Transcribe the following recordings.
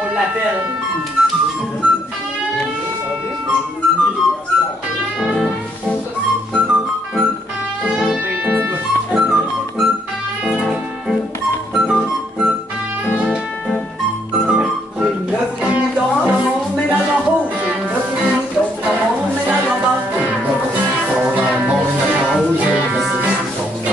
On l'appelle.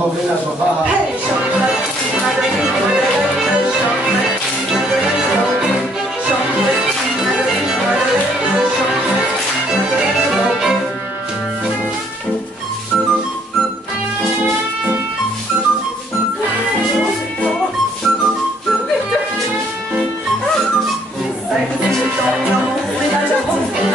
Mon ménage en bas, hey,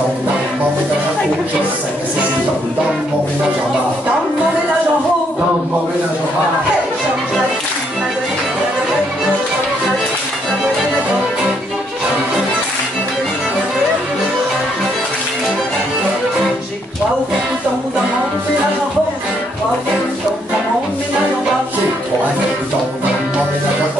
当麻痹大家都说是三个实习生当麻痹大家都当麻痹大家都当麻痹大家都怕嘿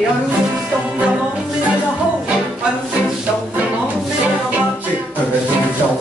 J'ai un mouton dans mon ménage en haut, un mouton dans mon ménage en bas. Dans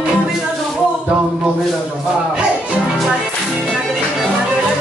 mon ménage en haut. dans mon ménage en bas, Hey, chante, Madeleine, Madeleine, chante,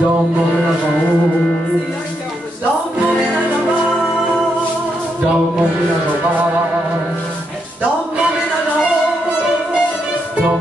dans mon ménage en haut, Dans Domina Domina Domina Domina Domina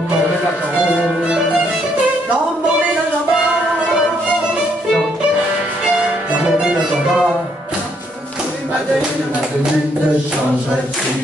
Domina Domina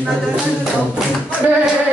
Domina Domina